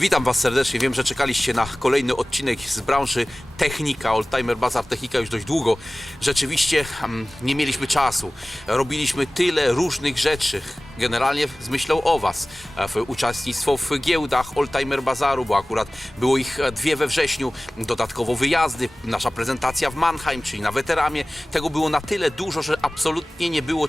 Witam Was serdecznie. Wiem, że czekaliście na kolejny odcinek z branży technika, Oldtimer Bazar Technika już dość długo. Rzeczywiście mm, nie mieliśmy czasu. Robiliśmy tyle różnych rzeczy. Generalnie z myślą o Was. E, W uczestnictwo w giełdach Oldtimer Bazaru, bo akurat było ich e, dwie we wrześniu. Dodatkowo wyjazdy, nasza prezentacja w Mannheim, czyli na weteramie. Tego było na tyle dużo, że absolutnie nie było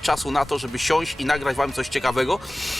czasu na to, żeby siąść i nagrać Wam coś ciekawego.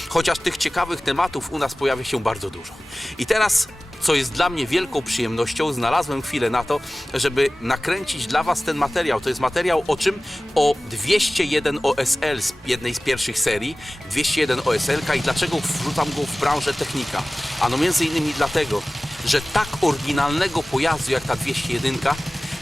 Chociaż tych ciekawych tematów u nas pojawia się bardzo dużo. I teraz co jest dla mnie wielką przyjemnością, znalazłem chwilę na to, żeby nakręcić dla Was ten materiał. To jest materiał o czym? O 201 OSL z jednej z pierwszych serii. 201 OSL i dlaczego wrzucam go w branżę technika? Ano między innymi dlatego, że tak oryginalnego pojazdu jak ta 201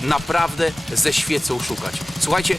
naprawdę ze świecą szukać. Słuchajcie,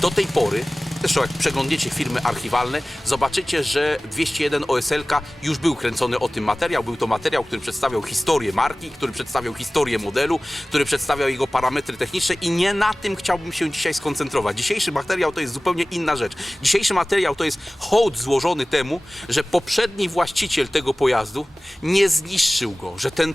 do tej pory Zresztą jak przeglądniecie filmy archiwalne, zobaczycie, że 201 OSLK już był kręcony o tym materiał. Był to materiał, który przedstawiał historię marki, który przedstawiał historię modelu, który przedstawiał jego parametry techniczne i nie na tym chciałbym się dzisiaj skoncentrować. Dzisiejszy materiał to jest zupełnie inna rzecz. Dzisiejszy materiał to jest hołd złożony temu, że poprzedni właściciel tego pojazdu nie zniszczył go, że ten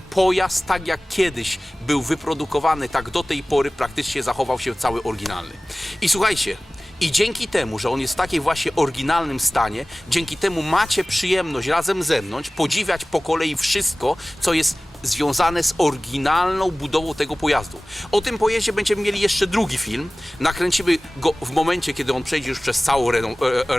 pojazd tak jak kiedyś był wyprodukowany, tak do tej pory praktycznie zachował się cały oryginalny. I słuchajcie, i dzięki temu, że on jest w takiej właśnie oryginalnym stanie, dzięki temu macie przyjemność razem ze mną podziwiać po kolei wszystko, co jest związane z oryginalną budową tego pojazdu. O tym pojeździe będziemy mieli jeszcze drugi film. Nakręcimy go w momencie, kiedy on przejdzie już przez całą reno, e,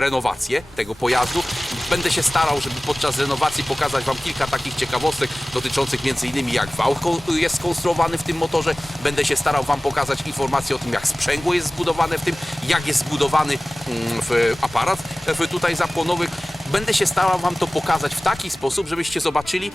renowację tego pojazdu. Będę się starał, żeby podczas renowacji pokazać Wam kilka takich ciekawostek dotyczących innymi jak wał jest skonstruowany w tym motorze. Będę się starał Wam pokazać informacje o tym, jak sprzęgło jest zbudowane w tym, jak jest zbudowany mm, w aparat w tutaj zapłonowy. Będę się starał Wam to pokazać w taki sposób, żebyście zobaczyli,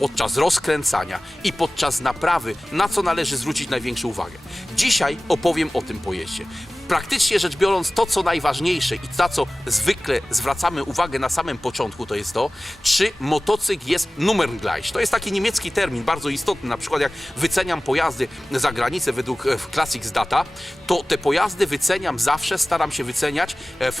podczas rozkręcania i podczas naprawy, na co należy zwrócić największą uwagę. Dzisiaj opowiem o tym pojeździe. Praktycznie rzecz biorąc, to co najważniejsze i na co zwykle zwracamy uwagę na samym początku, to jest to, czy motocykl jest Nummerngleich. To jest taki niemiecki termin, bardzo istotny. Na przykład jak wyceniam pojazdy za granicę według e, Classics Data, to te pojazdy wyceniam zawsze, staram się wyceniać e, w,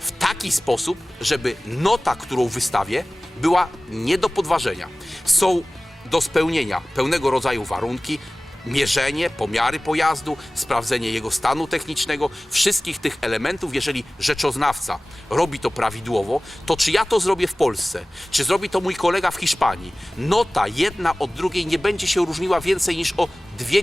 w taki sposób, żeby nota, którą wystawię, była nie do podważenia. Są do spełnienia pełnego rodzaju warunki, mierzenie, pomiary pojazdu, sprawdzenie jego stanu technicznego, wszystkich tych elementów, jeżeli rzeczoznawca robi to prawidłowo, to czy ja to zrobię w Polsce, czy zrobi to mój kolega w Hiszpanii, nota jedna od drugiej nie będzie się różniła więcej niż o dwie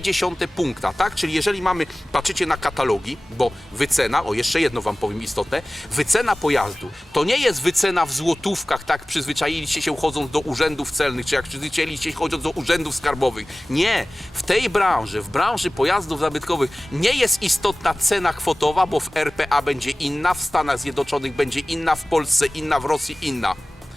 dziesiąte punkta, tak? Czyli jeżeli mamy, patrzycie na katalogi, bo wycena, o jeszcze jedno Wam powiem istotne, wycena pojazdu to nie jest wycena w złotówkach, tak przyzwyczailiście się chodząc do urzędów celnych, czy jak przyzwyczailiście się chodząc do urzędów skarbowych. Nie, w tej branży, w branży pojazdów zabytkowych nie jest istotna cena kwotowa, bo w RPA będzie inna, w Stanach Zjednoczonych będzie inna, w Polsce inna, w Rosji inna.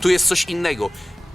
Tu jest coś innego.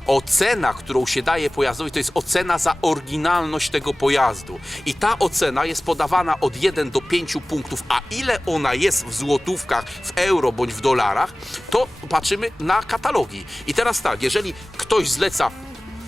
Ocena, którą się daje pojazdowi, to jest ocena za oryginalność tego pojazdu. I ta ocena jest podawana od 1 do 5 punktów, a ile ona jest w złotówkach, w euro bądź w dolarach, to patrzymy na katalogi. I teraz tak, jeżeli ktoś zleca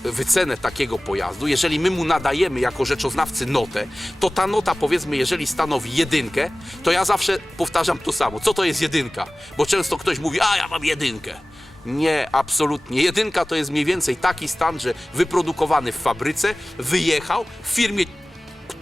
wycenę takiego pojazdu, jeżeli my mu nadajemy jako rzeczoznawcy notę, to ta nota powiedzmy, jeżeli stanowi jedynkę, to ja zawsze powtarzam to samo. Co to jest jedynka? Bo często ktoś mówi, a ja mam jedynkę. Nie, absolutnie. Jedynka to jest mniej więcej taki stan, że wyprodukowany w fabryce, wyjechał w firmie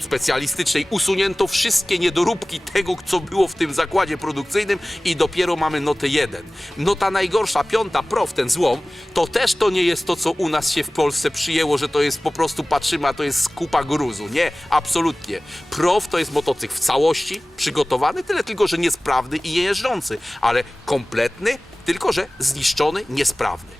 specjalistycznej usunięto wszystkie niedoróbki tego, co było w tym zakładzie produkcyjnym i dopiero mamy notę 1. Nota najgorsza, piąta, prof, ten złom, to też to nie jest to, co u nas się w Polsce przyjęło, że to jest po prostu patrzymy, a to jest skupa gruzu. Nie, absolutnie. Prof to jest motocykl w całości przygotowany, tyle tylko, że niesprawny i nie jeżdżący, ale kompletny, tylko że zniszczony, niesprawny.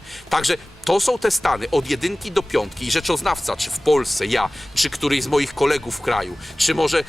Także to są te stany od jedynki do piątki i rzeczoznawca, czy w Polsce, ja, czy któryś z moich kolegów w kraju, czy może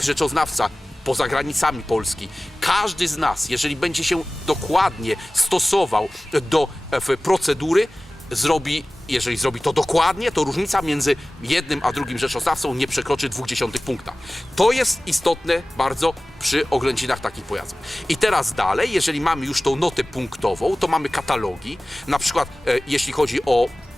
rzeczoznawca poza granicami Polski. Każdy z nas, jeżeli będzie się dokładnie stosował do e, procedury, zrobi, jeżeli zrobi to dokładnie, to różnica między jednym a drugim rzeczoznawcą nie przekroczy 0,2 punkta. To jest istotne bardzo przy oględzinach takich pojazdów. I teraz dalej, jeżeli mamy już tą notę punktową, to mamy katalogi. Na przykład, e, jeśli chodzi o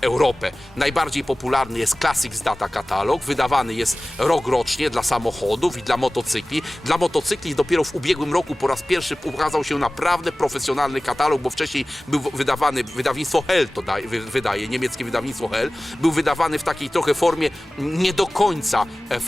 Europę. Najbardziej popularny jest Classics Data Katalog, wydawany jest rok rocznie dla samochodów i dla motocykli. Dla motocykli dopiero w ubiegłym roku po raz pierwszy ukazał się naprawdę profesjonalny katalog, bo wcześniej był wydawany, wydawnictwo Hell to daje, wy- wydaje, niemieckie wydawnictwo Hell, był wydawany w takiej trochę formie nie do końca e,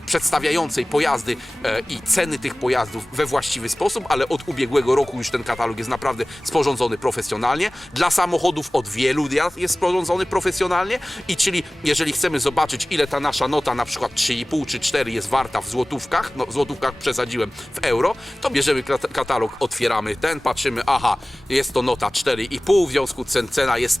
przedstawiającej pojazdy e, i ceny tych pojazdów we właściwy sposób, ale od ubiegłego roku już ten katalog jest naprawdę sporządzony profesjonalnie. Dla samochodów od wielu lat jest sporządzony profesjonalnie i czyli jeżeli chcemy zobaczyć ile ta nasza nota na przykład 3,5 czy 4 jest warta w złotówkach, no w złotówkach przesadziłem w euro, to bierzemy kat- katalog, otwieramy ten, patrzymy, aha, jest to nota 4,5, w związku cen, cena jest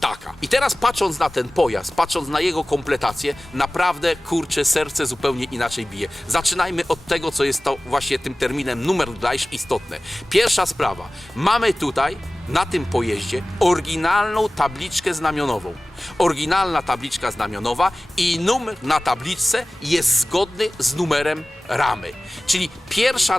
taka. I teraz patrząc na ten pojazd, patrząc na jego kompletację, naprawdę kurczę serce zupełnie inaczej bije. Zaczynajmy od tego, co jest to właśnie tym terminem numer gleich istotne. Pierwsza sprawa, mamy tutaj na tym pojeździe oryginalną tabliczkę znamionową. Oryginalna tabliczka znamionowa i numer na tabliczce jest zgodny z numerem ramy. Czyli pierwsza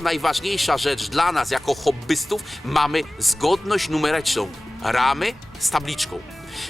najważniejsza rzecz dla nas jako hobbystów mamy zgodność numeryczną ramy z tabliczką.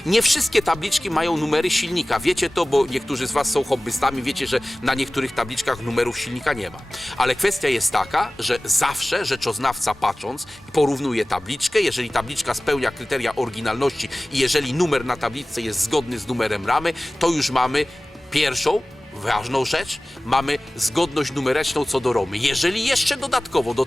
Nie wszystkie tabliczki mają numery silnika. Wiecie to, bo niektórzy z Was są hobbystami, wiecie, że na niektórych tabliczkach numerów silnika nie ma. Ale kwestia jest taka, że zawsze rzeczoznawca patrząc porównuje tabliczkę, jeżeli tabliczka spełnia kryteria oryginalności i jeżeli numer na tabliczce jest zgodny z numerem ramy, to już mamy pierwszą ważną rzecz, mamy zgodność numeryczną co do Romy. Jeżeli jeszcze dodatkowo do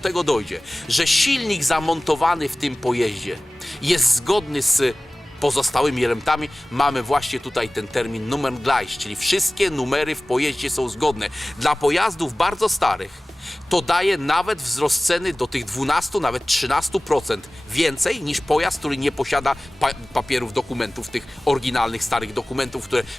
tego dojdzie, że silnik zamontowany w tym pojeździe jest zgodny z pozostałymi elementami, mamy właśnie tutaj ten termin numer gleich, czyli wszystkie numery w pojeździe są zgodne. Dla pojazdów bardzo starych to daje nawet wzrost ceny do tych 12, nawet 13% więcej niż pojazd, który nie posiada pa papierów, dokumentów, tych oryginalnych, starych dokumentów, które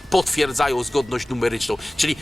potwierdzają zgodność numeryczną. Czyli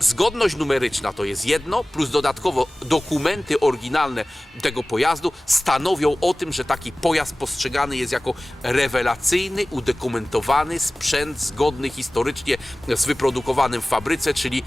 zgodność numeryczna to jest jedno, plus dodatkowo dokumenty oryginalne tego pojazdu stanowią o tym, że taki pojazd postrzegany jest jako rewelacyjny, udokumentowany sprzęt zgodny historycznie z wyprodukowanym w fabryce, czyli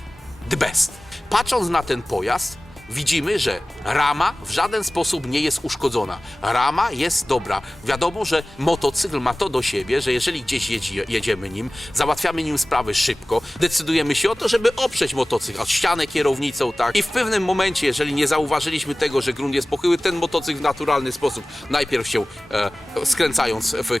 the best. Patrząc na ten pojazd, widzimy, że rama w żaden sposób nie jest uszkodzona. Rama jest dobra. Wiadomo, że motocykl ma to do siebie, że jeżeli gdzieś jedzie, jedziemy nim, załatwiamy nim sprawy szybko, decydujemy się o to, żeby oprzeć motocykl, od ścianę kierownicą, tak. I w pewnym momencie, jeżeli nie zauważyliśmy tego, że grunt jest pochyły, ten motocykl w naturalny sposób najpierw się e, skręcając w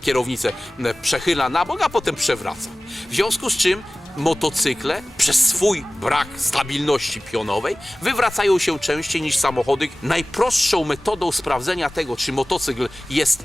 kierownicę e, przechyla na bok, a potem przewraca. W związku z czym motocykle przez swój brak stabilności pionowej wywracają się częściej niż samochody. Najprostszą metodą sprawdzenia tego, czy motocykl jest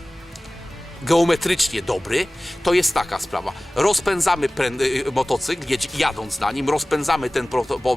geometrycznie dobry, to jest taka sprawa. Rozpędzamy prę- y, motocykl, jadąc na nim, rozpędzamy ten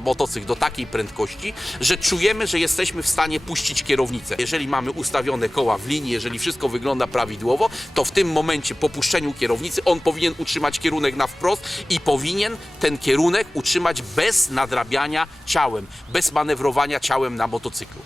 motocykl do takiej prędkości, że czujemy, że jesteśmy w stanie puścić kierownicę. Jeżeli mamy ustawione koła w linii, jeżeli wszystko wygląda prawidłowo, to w tym momencie po puszczeniu kierownicy on powinien utrzymać kierunek na wprost i powinien ten kierunek utrzymać bez nadrabiania ciałem, bez manewrowania ciałem na motocyklu.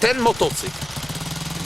Ten motocykl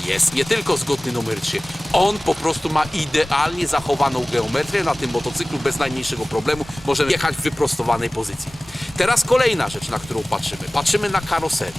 jest nie tylko zgodny numerycznie, on po prostu ma idealnie zachowaną geometrię na tym motocyklu bez najmniejszego problemu. Możemy jechać w wyprostowanej pozycji. Teraz kolejna rzecz, na którą patrzymy. Patrzymy na karoserię.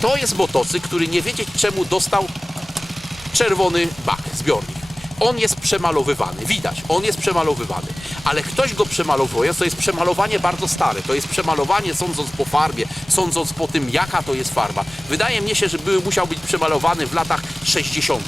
To jest motocykl, który nie wiedzieć czemu dostał czerwony bak, zbiornik. On jest przemalowywany, widać, on jest przemalowywany, ale ktoś go przemalowuje, to jest przemalowanie bardzo stare, to jest przemalowanie sądząc po farbie, sądząc po tym jaka to jest farba. Wydaje mi się, że był, musiał być przemalowany w latach 60.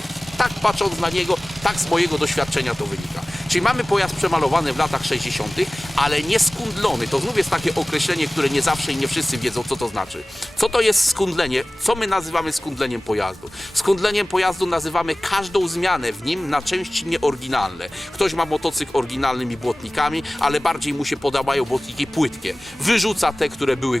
Tak patrząc na niego, tak z mojego doświadczenia to wynika. Czyli mamy pojazd przemalowany w latach 60., ale nie skundlony. To znów jest takie określenie, które nie zawsze i nie wszyscy wiedzą, co to znaczy. Co to jest skundlenie? Co my nazywamy skundleniem pojazdu? Skundleniem pojazdu nazywamy każdą zmianę w nim na części nieoryginalne. Ktoś ma motocykl oryginalnymi błotnikami, ale bardziej mu się podobają błotniki płytkie. Wyrzuca te, które były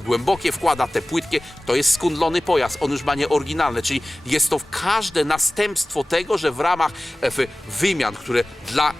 głębokie, wkłada te płytkie. To jest skundlony pojazd. On już ma nieoryginalne, czyli jest to każde następstwo tego, że w ramach e, wymian, które dla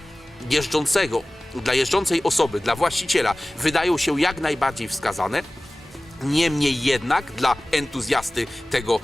jeżdżącego, dla jeżdżącej osoby, dla właściciela wydają się jak najbardziej wskazane. Niemniej jednak dla entuzjasty tego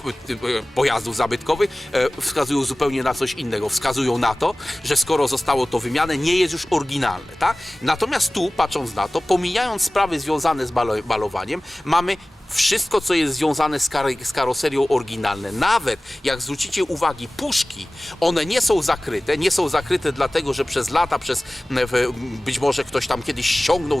y, pojazdów zabytkowych e, wskazują zupełnie na coś innego. Wskazują na to, że skoro zostało to wymiane, nie jest już oryginalne. Tak? Natomiast tu, patrząc na to, pomijając sprawy związane z balo- balowaniem, mamy Wszystko, co jest związane z, kar- z karoserią oryginalne, nawet jak zwrócicie uwagi, puszki, one nie są zakryte, nie są zakryte dlatego, że przez lata, przez m, w- być może ktoś tam kiedyś ściągnął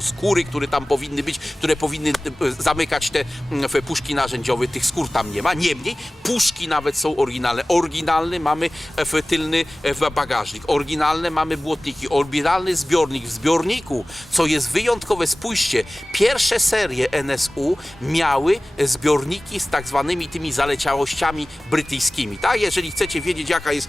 skóry, które tam powinny być, które powinny e, zamykać te m, w- puszki narzędziowe, tych skór tam nie ma. Niemniej puszki nawet są oryginalne. Oryginalny mamy e, tylny e, bagażnik, oryginalne mamy błotniki, oryginalny zbiornik. W zbiorniku, co jest wyjątkowe, spójrzcie, pierwsze serie NSU miały zbiorniki z tak zwanymi tymi zaleciałościami brytyjskimi. Tak, jeżeli chcecie wiedzieć, jaka jest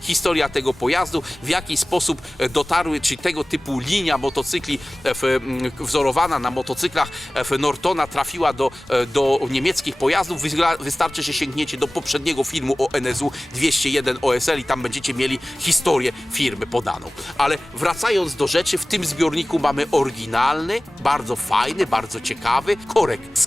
historia tego pojazdu, w jaki sposób e, dotarły, czy tego typu linia motocykli e, w, mm, wzorowana na motocyklach e, w Nortona trafiła do, do niemieckich pojazdów, wystarczy, że sięgniecie do poprzedniego filmu o NSU 201 OSL i tam będziecie mieli historię firmy podaną. Ale wracając do rzeczy, w tym zbiorniku mamy oryginalny, bardzo fajny, bardzo ciekawy korek z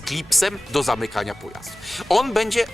klipsem do zamykania pojazdu. On będzie e,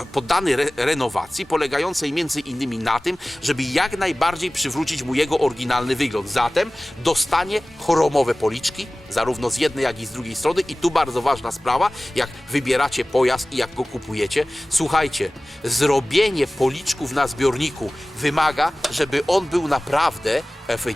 e, poddany re, renowacji, polegającej między innymi na tym, żeby jak najbardziej przywrócić mu jego oryginalny wygląd. Zatem dostanie chromowe policzki, zarówno z jednej, jak i z drugiej strony. I tu bardzo ważna sprawa, jak wybieracie pojazd i jak go kupujecie. Słuchajcie, zrobienie policzków na zbiorniku wymaga, żeby on był naprawdę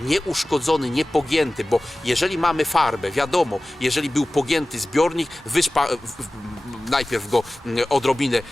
nieuszkodzony, niepogięty, bo jeżeli mamy farbę, wiadomo, jeżeli był pogięty zbiornik, wyszpa, najpierw go mm, odrobinę, e,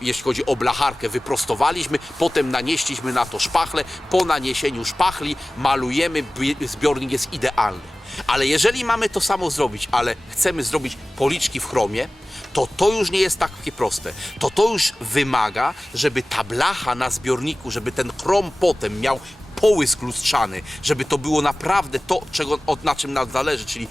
jeśli chodzi o blacharkę, wyprostowaliśmy, potem nanieśliśmy na to szpachle, po naniesieniu szpachli malujemy, bi- zbiornik jest idealny. Ale jeżeli mamy to samo zrobić, ale chcemy zrobić policzki w chromie, to to już nie jest takie proste. To to już wymaga, żeby ta blacha na zbiorniku, żeby ten chrom potem miał połysk lustrzany, żeby to było naprawdę to, czego, na czym nam zależy, czyli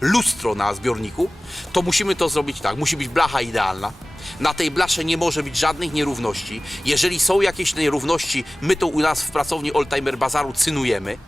lustro na zbiorniku, to musimy to zrobić tak. Musi być blacha idealna. Na tej blasze nie może być żadnych nierówności. Jeżeli są jakieś nierówności, my to u nas w pracowni Oldtimer Bazaru cynujemy.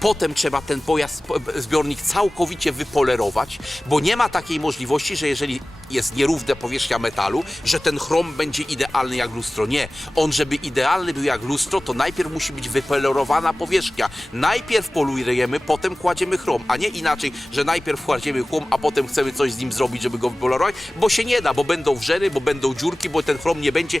Potem trzeba ten pojazd, po- zbiornik całkowicie wypolerować, bo nie ma takiej możliwości, że jeżeli jest nierówna powierzchnia metalu, że ten chrom będzie idealny jak lustro. Nie. On, żeby idealny był jak lustro, to najpierw musi być wypolerowana powierzchnia. Najpierw polujemy, potem kładziemy chrom, a nie inaczej, że najpierw kładziemy chrom, a potem chcemy coś z nim zrobić, żeby go wypolerować, bo się nie da, bo będą wrzery, bo będą dziurki, bo ten chrom nie będzie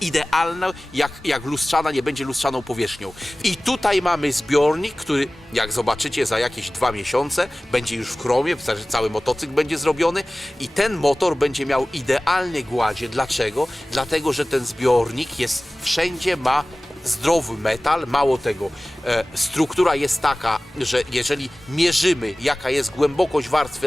idealny jak, jak lustrzana, nie będzie lustrzaną powierzchnią. I tutaj mamy zbiornik, który jak zobaczycie za jakieś dwa miesiące będzie już w chromie, cały motocykl będzie zrobiony i ten motor będzie miał idealne gładzie. Dlaczego? Dlatego, że ten zbiornik jest wszędzie ma zdrowy metal, mało tego, e, struktura jest taka, że jeżeli mierzymy jaka jest głębokość warstwy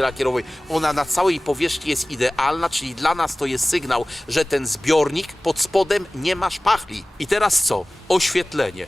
lakierowej, ona na całej powierzchni jest idealna, czyli dla nas to jest sygnał, że ten zbiornik pod spodem nie ma szpachli. I teraz co? Oświetlenie.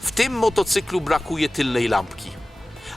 W tym motocyklu brakuje tylnej lampki.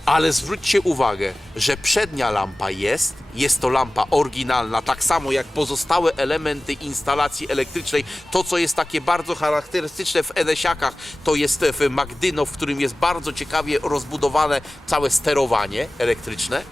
Ale zwróćcie uwagę, że przednia lampa jest, jest to lampa oryginalna, tak samo jak pozostałe elementy instalacji elektrycznej. To, co jest takie bardzo charakterystyczne w Enesiakach, to jest w Magdyno, w którym jest bardzo ciekawie rozbudowane całe sterowanie elektryczne.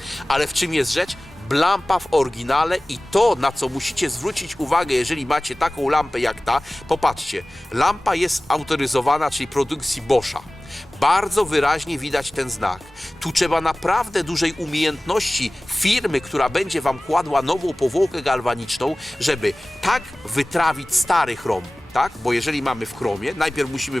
Ale w czym jest rzecz? lampa w oryginale i to, na co musicie zwrócić uwagę, jeżeli macie taką lampę jak ta, popatrzcie, lampa jest autoryzowana, czyli produkcji Boscha. Bardzo wyraźnie widać ten znak. Tu trzeba naprawdę dużej umiejętności firmy, która będzie Wam kładła nową powłokę galwaniczną, żeby tak wytrawić stary chrom, tak? Bo jeżeli mamy w chromie, najpierw musimy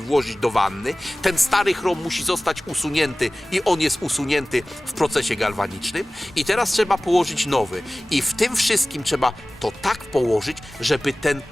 włożyć do wanny, ten stary chrom musi zostać usunięty i on jest usunięty w procesie galwanicznym i teraz trzeba położyć nowy. I w tym wszystkim trzeba to tak położyć, żeby ten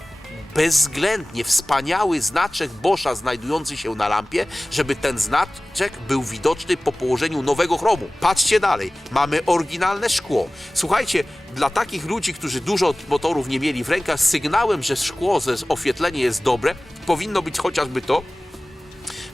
bezwzględnie wspaniały znaczek Boscha znajdujący się na lampie, żeby ten znaczek był widoczny po położeniu nowego chromu. Patrzcie dalej, mamy oryginalne szkło. Słuchajcie, dla takich ludzi, którzy dużo motorów nie mieli w rękach, sygnałem, że szkło, że oświetlenie jest dobre, powinno być chociażby to,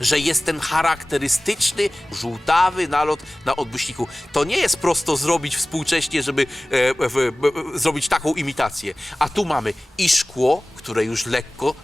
że jest ten charakterystyczny, żółtawy nalot na odbyśniku. To nie jest prosto zrobić współcześnie, żeby e, w, e, zrobić taką imitację. A tu mamy i szkło, które już lekko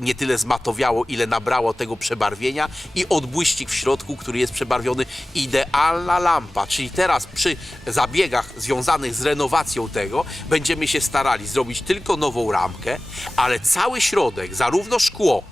nie tyle zmatowiało, ile nabrało tego przebarwienia i odbłyścik w środku, który jest przebarwiony. Idealna lampa, czyli teraz przy zabiegach związanych z renowacją tego będziemy się starali zrobić tylko nową ramkę, ale cały środek, zarówno szkło,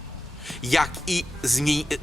jak i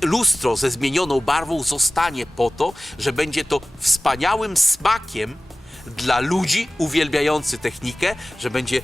lustro ze zmienioną barwą zostanie po to, że będzie to wspaniałym smakiem dla ludzi uwielbiających technikę, że będzie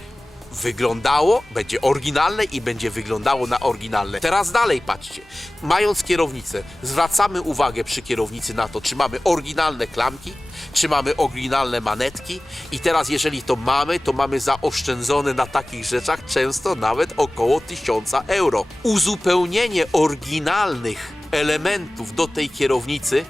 wyglądało, będzie oryginalne i będzie wyglądało na oryginalne. Teraz dalej patrzcie. Mając kierownicę, zwracamy uwagę przy kierownicy na to, czy mamy oryginalne klamki, czy mamy oryginalne manetki i teraz jeżeli to mamy, to mamy zaoszczędzone na takich rzeczach często nawet około 1000 euro. Uzupełnienie oryginalnych elementów do tej kierownicy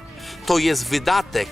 to jest wydatek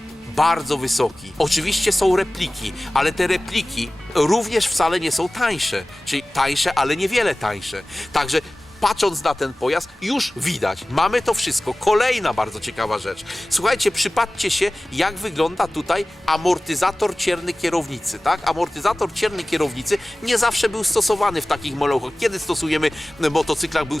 bardzo wysoki. Oczywiście są repliki, ale te repliki również wcale nie są tańsze. Czyli tańsze, ale niewiele tańsze. Także patrząc na ten pojazd, już widać, mamy to wszystko. Kolejna bardzo ciekawa rzecz. Słuchajcie, przypatrzcie się, jak wygląda tutaj amortyzator cierny kierownicy, tak? Amortyzator cierny kierownicy nie zawsze był stosowany w takich molochach. Kiedy stosujemy w motocyklach, był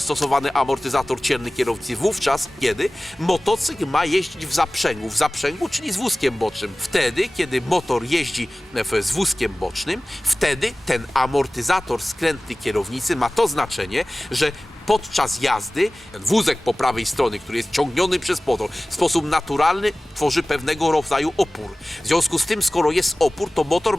stosowany amortyzator cierny kierownicy? Wówczas, kiedy motocykl ma jeździć w zaprzęgu, w zaprzęgu, czyli z wózkiem bocznym. Wtedy, kiedy motor jeździ w, z wózkiem bocznym, wtedy ten amortyzator skrętny kierownicy ma to znaczenie, że podczas jazdy wózek po prawej stronie, który jest ciągniony przez motor, w sposób naturalny tworzy pewnego rodzaju opór. W związku z tym, skoro jest opór, to motor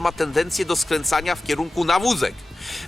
ma tendencję do skręcania w kierunku na wózek.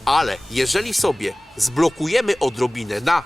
Ale jeżeli sobie zblokujemy odrobinę na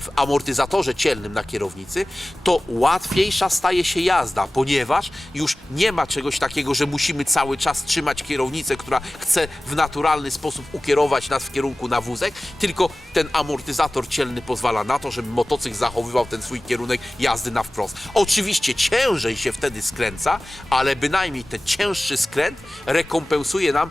w amortyzatorze cielnym na kierownicy, to łatwiejsza staje się jazda, ponieważ już nie ma czegoś takiego, że musimy cały czas trzymać kierownicę, która chce w naturalny sposób ukierować nas w kierunku na wózek, tylko ten amortyzator cielny pozwala na to, żeby motocykl zachowywał ten swój kierunek jazdy na wprost. Oczywiście ciężej się wtedy skręca, ale bynajmniej ten cięższy skręt rekompensuje nam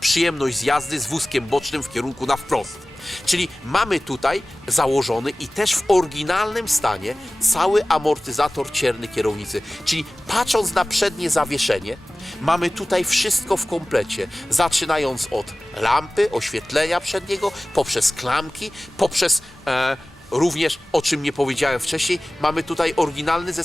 przyjemność z jazdy z wózkiem bocznym w kierunku na wprost. Czyli mamy tutaj założony i też w oryginalnym stanie cały amortyzator cierny kierownicy. Czyli patrząc na przednie zawieszenie, mamy tutaj wszystko w komplecie. Zaczynając od lampy, oświetlenia przedniego, poprzez klamki, poprzez e, Również, o czym nie powiedziałem wcześniej, mamy tutaj oryginalny ze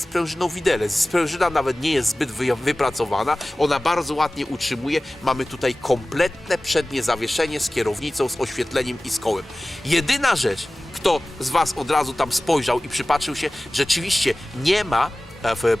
sprężyną widelec. Sprężyna nawet nie jest zbyt wy- wypracowana, ona bardzo ładnie utrzymuje. Mamy tutaj kompletne przednie zawieszenie z kierownicą, z oświetleniem i z kołem. Jedyna rzecz, kto z Was od razu tam spojrzał i przypatrzył się, rzeczywiście nie ma e, w,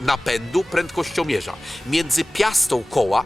napędu prędkościomierza. Między piastą koła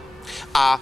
a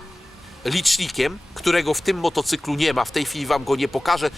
licznikiem, którego w tym motocyklu nie ma, w tej chwili Wam go nie pokażę,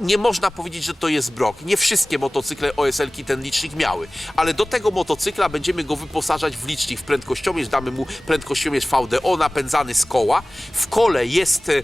nie można powiedzieć, że to jest brok. Nie wszystkie motocykle OSL-ki ten licznik miały, ale do tego motocykla będziemy go wyposażać w licznik, w prędkościomierz, damy mu prędkościomierz VDO napędzany z koła. W kole jest e,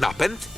napęd,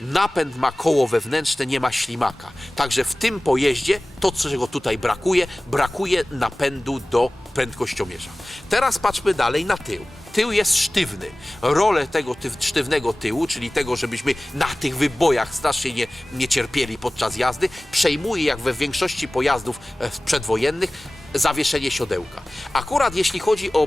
Napęd ma koło wewnętrzne, nie ma ślimaka. Także w tym pojeździe to, czego tutaj brakuje, brakuje napędu do prędkościomierza. Teraz patrzmy dalej na tył. Tył jest sztywny. Rolę tego ty- sztywnego tyłu, czyli tego, żebyśmy na tych wybojach strasznie nie, nie cierpieli podczas jazdy, przejmuje, jak we większości pojazdów e, przedwojennych, zawieszenie siodełka. Akurat jeśli chodzi o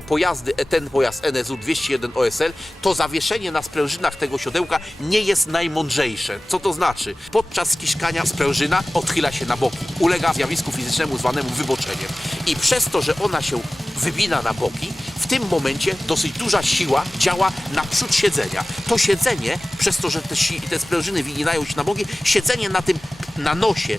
pojazdy, e, ten pojazd NSU 201 OSL, to zawieszenie na sprężynach tego siodełka nie jest najmądrzejsze. Co to znaczy? Podczas skiszkania sprężyna odchyla się na boki. Ulega zjawisku fizycznemu zwanemu wyboczeniem. I przez to, że ona się wybina na boki, w tym momencie dosyć duża siła działa na przód siedzenia. To siedzenie, przez to, że te, te sprężyny wyginają się na boki, siedzenie na tym, na nosie,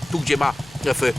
tu gdzie ma w,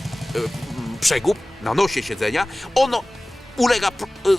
przegub, na nosie siedzenia, ono ulega y,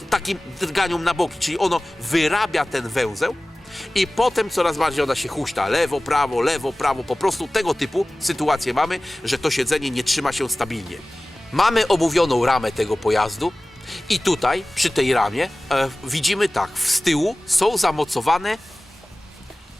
takim drganiom na boki, czyli ono wyrabia ten węzeł i potem coraz bardziej ona się huśta, lewo, prawo, lewo, prawo, po prostu tego typu sytuacje mamy, że to siedzenie nie trzyma się stabilnie. Mamy omówioną ramę tego pojazdu i tutaj przy tej ramie e, widzimy tak, z tyłu są zamocowane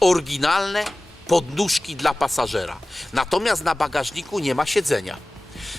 oryginalne podnóżki dla pasażera. Natomiast na bagażniku nie ma siedzenia.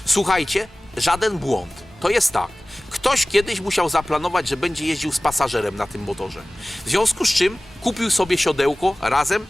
Słuchajcie, żaden błąd. To jest tak. Ktoś kiedyś musiał zaplanować, że będzie jeździł z pasażerem na tym motorze. W związku z czym kupił sobie siodełko razem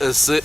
e, z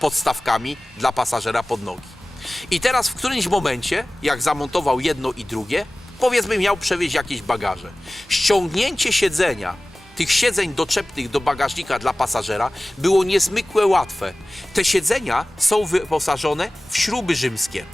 podstawkami dla pasażera pod nogi. I teraz w którymś momencie, jak zamontował jedno i drugie, powiedzmy miał przewieźć jakieś bagaże. Ściągnięcie siedzenia tych siedzeń doczepnych do bagażnika dla pasażera było niezwykle łatwe. Te siedzenia są wyposażone w śruby rzymskie.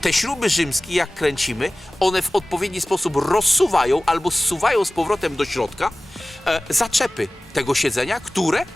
Te śruby rzymskie, jak kręcimy, one w odpowiedni sposób rozsuwają albo zsuwają z powrotem do środka e, zaczepy tego siedzenia, które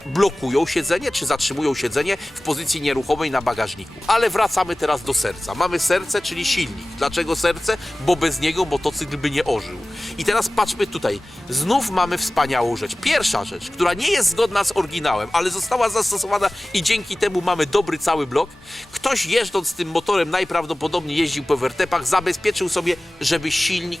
blokują siedzenie, czy zatrzymują siedzenie w pozycji nieruchomej na bagażniku. Ale wracamy teraz do serca. Mamy serce, czyli silnik. Dlaczego serce? Bo bez niego motocykl by nie ożył. I teraz patrzmy tutaj. Znów mamy wspaniałą rzecz. Pierwsza rzecz, która nie jest zgodna z oryginałem, ale została zastosowana i dzięki temu mamy dobry cały blok. Ktoś jeżdżąc tym motorem najprawdopodobniej jeździł po wertepach, zabezpieczył sobie, żeby silnik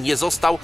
nie został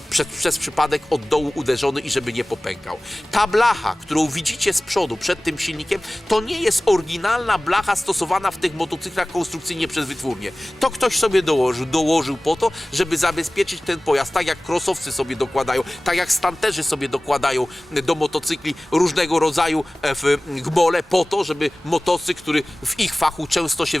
przez, przez przypadek od dołu uderzony i żeby nie popękał. Ta blacha, którą widzicie z przodu przed tym silnikiem, to nie jest oryginalna blacha stosowana w tych motocyklach konstrukcyjnie przez wytwórnię. To ktoś sobie dołożył, dołożył po to, żeby zabezpieczyć ten pojazd, tak jak krosowcy sobie dokładają, tak jak stanterzy sobie dokładają do motocykli różnego rodzaju e, w gmole po to, żeby motocykl, który w ich fachu często się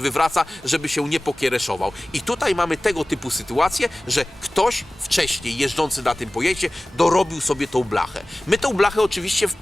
wywraca, żeby się nie pokiereszował. I tutaj mamy tego typu sytuację, że ktoś wcześniej jeżdżący na tym pojeździe dorobił sobie tą blachę. My tą blachę oczywiście w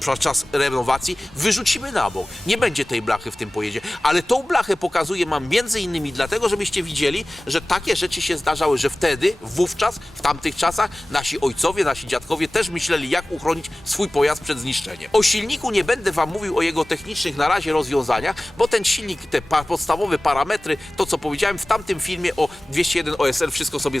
podczas renowacji wyrzucimy na bok. Nie będzie tej blachy w tym pojeździe, ale tą blachę pokazuję mam między innymi dlatego, żebyście widzieli, że takie rzeczy się zdarzały, że wtedy, wówczas, w tamtych czasach nasi ojcowie, nasi dziadkowie też myśleli, jak uchronić swój pojazd przed zniszczeniem. O silniku nie będę Wam mówił o jego technicznych na razie rozwiązaniach, bo ten silnik, te pa podstawowe parametry, to co powiedziałem w tamtym filmie o 201 OSR, wszystko sobie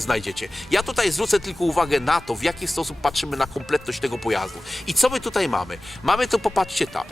znajdziecie. Ja tutaj zwrócę tylko uwagę na to, w jaki sposób patrzymy na kompletność tego pojazdu. I co my tutaj mamy? Mamy to, popatrzcie tak,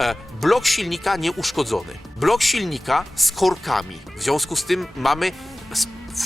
e, blok silnika nieuszkodzony, blok silnika z korkami. W związku z tym mamy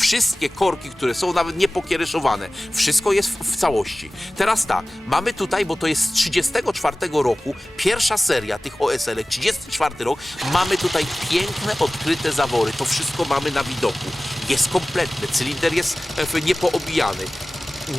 wszystkie korki, które są nawet niepokiereszowane. Wszystko jest w, w całości. Teraz tak, mamy tutaj, bo to jest z 34 roku, pierwsza seria tych OSL, 34 rok, mamy tutaj piękne, odkryte zawory. To wszystko mamy na widoku. Jest kompletny, cylinder jest e, niepoobijany.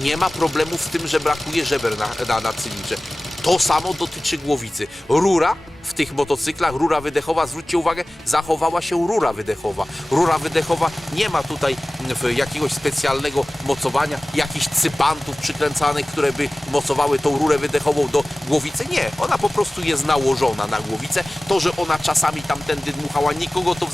Nie ma problemu z tym, że brakuje żeber na, na, na cylindrze. To samo dotyczy głowicy. Rura w tych motocyklach, rura wydechowa, zwróćcie uwagę, zachowała się rura wydechowa. Rura wydechowa nie ma tutaj mm, jakiegoś specjalnego mocowania, jakichś cybantów przykręcanych, które by mocowały tą rurę wydechową do głowicy. Nie, ona po prostu jest nałożona na głowicę. To, że ona czasami tamtędy dmuchała, nikogo to w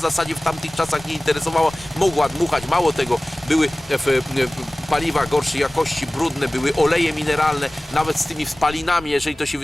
zasadzie w tamtych czasach nie interesowało. Mogła dmuchać, mało tego, były e, w, e, paliwa gorszej jakości, brudne, były oleje mineralne, nawet z tymi spalinami, jeżeli to się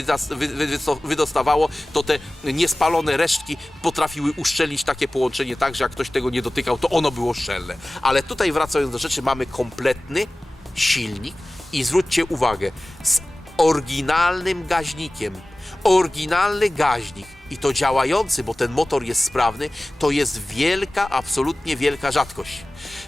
wydostawało, to te niespalone resztki potrafiły uszczelić takie połączenie tak, że jak ktoś tego nie dotykał, to ono było szczelne. Ale tutaj wracając do rzeczy, mamy kompletny silnik i zwróćcie uwagę, z oryginalnym gaźnikiem. Oryginalny gaźnik i to działający, bo ten motor jest sprawny, to jest wielka, absolutnie wielka rzadkość.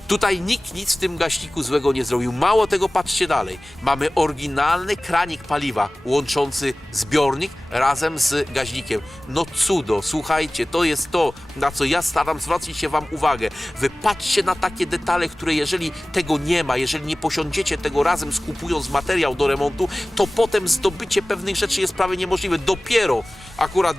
Tutaj nikt nic w tym gaśniku złego nie zrobił. Mało tego, patrzcie dalej. Mamy oryginalny kranik paliwa łączący zbiornik razem z gaźnikiem. No cudo, słuchajcie, to jest to, na co ja staram zwracać się Wam uwagę. Wy patrzcie na takie detale, które jeżeli tego nie ma, jeżeli nie posiądziecie tego razem skupując materiał do remontu, to potem zdobycie pewnych rzeczy jest prawie niemożliwe. Dopiero akurat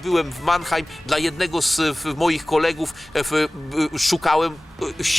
byłem w Mannheim dla jednego z moich kolegów e, b- szukałem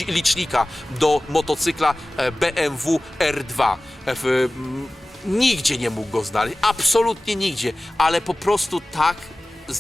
e, licznika do motocykla e, BMW R2. E, W, m, nigdzie nie mógł go znaleźć, absolutnie nigdzie, ale po prostu tak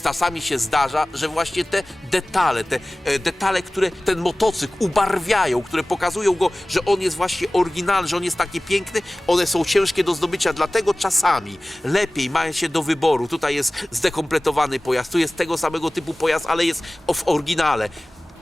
czasami się zdarza, że właśnie te detale, te e, detale, które ten motocykl ubarwiają, które pokazują go, że on jest właśnie oryginalny, że on jest taki piękny, one są ciężkie do zdobycia, dlatego czasami lepiej mają się do wyboru. Tutaj jest zdekompletowany pojazd, tu jest tego samego typu pojazd, ale jest w oryginale.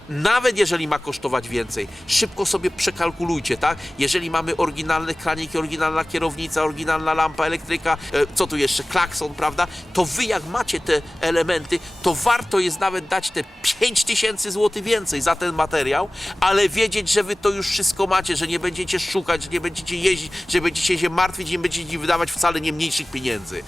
Nawet jeżeli ma kosztować więcej, szybko sobie przekalkulujcie, tak? Jeżeli mamy oryginalne kraniki, oryginalna kierownica, oryginalna lampa elektryka, e, co tu jeszcze, klakson, prawda? To wy jak macie te elementy, to warto jest nawet dać te 5000 zł więcej za ten materiał, ale wiedzieć, że wy to już wszystko macie, że nie będziecie szukać, że nie będziecie jeździć, że będziecie się martwić, nie będziecie wydawać wcale nie mniejszych pieniędzy.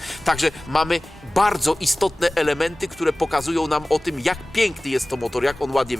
Także mamy bardzo istotne elementy, które pokazują nam o tym, jak piękny jest to motor, jak on ładnie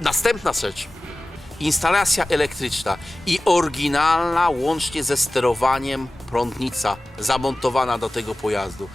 Następna rzecz. Instalacja elektryczna i oryginalna łącznie ze sterowaniem prądnica zamontowana do tego pojazdu.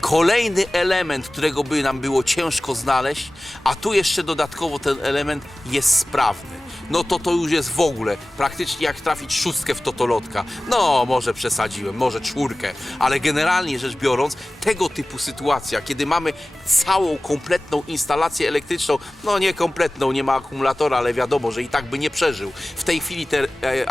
Kolejny element, którego by nam było ciężko znaleźć, a tu jeszcze dodatkowo ten element jest sprawny. No to to już jest w ogóle praktycznie jak trafić szóstkę w totolotka. No, może przesadziłem, może czwórkę, ale generalnie rzecz biorąc, tego typu sytuacja, kiedy mamy całą kompletną instalację elektryczną, no nie kompletną, nie ma akumulatora, ale wiadomo, że i tak by nie przeżył. W tej chwili te e,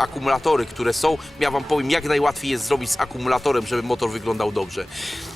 akumulatory, które są, ja Wam powiem, jak najłatwiej jest zrobić z akumulatorem, żeby motor wyglądał dobrze.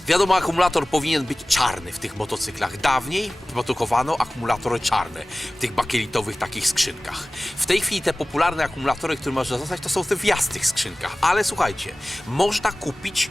Wiadomo, akumulator powinien być czarny w tych motocyklach. Dawniej produkowano akumulatory czarne w tych bakielitowych takich skrzynkach. W tej chwili te popularne akumulatory, które można dostać, to są te w jasnych skrzynkach. Ale słuchajcie, można kupić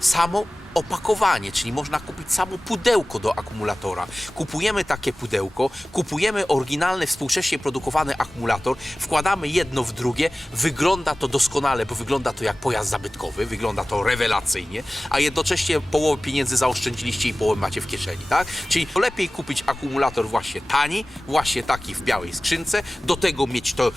samo opakowanie, czyli można kupić samo pudełko do akumulatora. Kupujemy takie pudełko, kupujemy oryginalny, współcześnie produkowany akumulator, wkładamy jedno w drugie, wygląda to doskonale, bo wygląda to jak pojazd zabytkowy, wygląda to rewelacyjnie, a jednocześnie połowę pieniędzy zaoszczędziliście i połowę macie w kieszeni, tak? Czyli lepiej kupić akumulator właśnie tani, właśnie taki w białej skrzynce, do tego mieć to,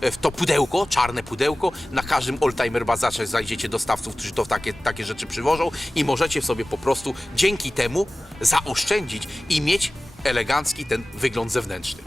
e, to pudełko, czarne pudełko, na każdym oldtimer bazarze znajdziecie dostawców, którzy to takie, takie rzeczy przywożą i możecie sobie po prostu dzięki temu zaoszczędzić i mieć elegancki ten wygląd zewnętrzny.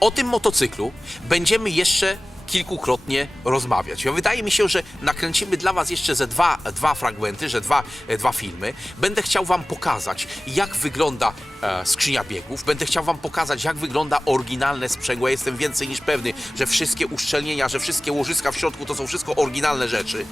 O tym motocyklu będziemy jeszcze kilkukrotnie rozmawiać. Wydaje mi się, że nakręcimy dla Was jeszcze ze dwa, dwa fragmenty, że dwa, e, dwa filmy. Będę chciał Wam pokazać, jak wygląda e, skrzynia biegów. Będę chciał Wam pokazać, jak wygląda oryginalne sprzęgło. Jestem więcej niż pewny, że wszystkie uszczelnienia, że wszystkie łożyska w środku to są wszystko oryginalne rzeczy.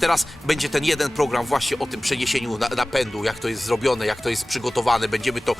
Teraz będzie ten jeden program właśnie o tym przeniesieniu na- napędu, jak to jest zrobione, jak to jest przygotowane. Będziemy to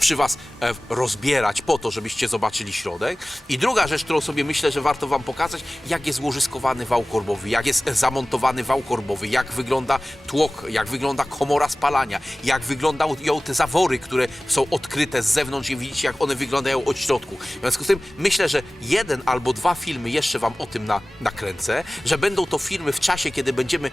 przy Was e, rozbierać po to, żebyście zobaczyli środek. I druga rzecz, którą sobie myślę, że warto Wam pokazać, jak jest łożyskowany wał korbowy, jak jest zamontowany wał korbowy, jak wygląda tłok, jak wygląda komora spalania, jak wyglądają te zawory, które są odkryte z zewnątrz i widzicie, jak one wyglądają od środku. W związku z tym myślę, że jeden albo dwa filmy jeszcze Wam o tym na, nakręcę, że będą to filmy w czasie, kiedy będziemy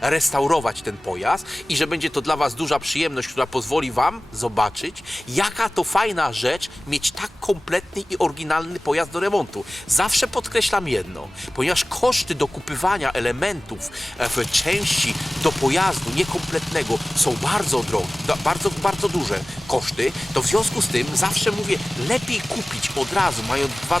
restaurować ten pojazd i że będzie to dla Was duża przyjemność, która pozwoli Wam zobaczyć, jaka to fajna rzecz mieć tak kompletny i oryginalny pojazd do remontu. Zawsze podkreślam jedno, ponieważ koszty dokupywania elementów e, w części do pojazdu niekompletnego są bardzo drogie, bardzo, bardzo duże koszty, to w związku z tym zawsze mówię, lepiej kupić od razu, mając dwa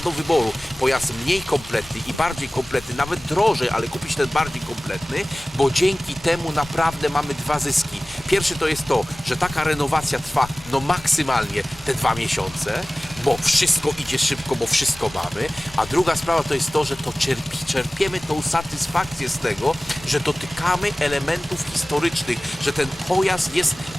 do wyboru, pojazd mniej kompletny i bardziej kompletny, nawet drożej, ale kupić ten bardziej kompletny, bo dzięki temu naprawdę mamy dwa zyski. Pierwszy to jest to, że taka renowacja trwa no maksymalnie te dwa miesiące, bo wszystko idzie szybko, bo wszystko mamy, a druga sprawa to jest to, że to czerpi, czerpiemy tą satysfakcję z tego, że dotykamy elementów historycznych, że ten pojazd jest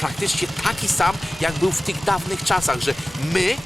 praktycznie taki sam, jak był w tych dawnych czasach, że my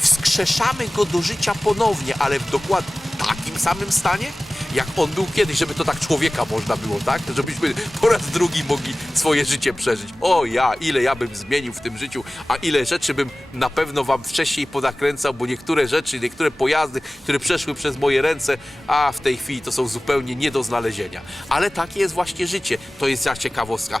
wskrzeszamy go do życia ponownie, ale w dokładnie takim samym stanie, jak on był kiedyś, żeby to tak człowieka można było, tak? Żebyśmy po raz drugi mogli swoje życie przeżyć. O ja, ile ja bym zmienił w tym życiu, a ile rzeczy bym na pewno wam wcześniej podakręcał, bo niektóre rzeczy, niektóre pojazdy, które przeszły przez moje ręce, a w tej chwili to są zupełnie nie do znalezienia. Ale takie jest właśnie życie. To jest za ciekawostka.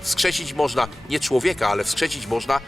Wskrzesić można nie człowieka, ale wskrzesić można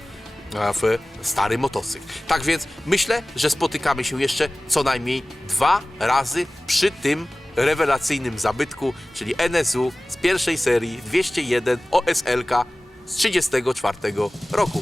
w stary motocykl. Tak więc myślę, że spotykamy się jeszcze co najmniej dwa razy przy tym rewelacyjnym zabytku, czyli NSU z pierwszej serii 201 OSLK z 1934 roku.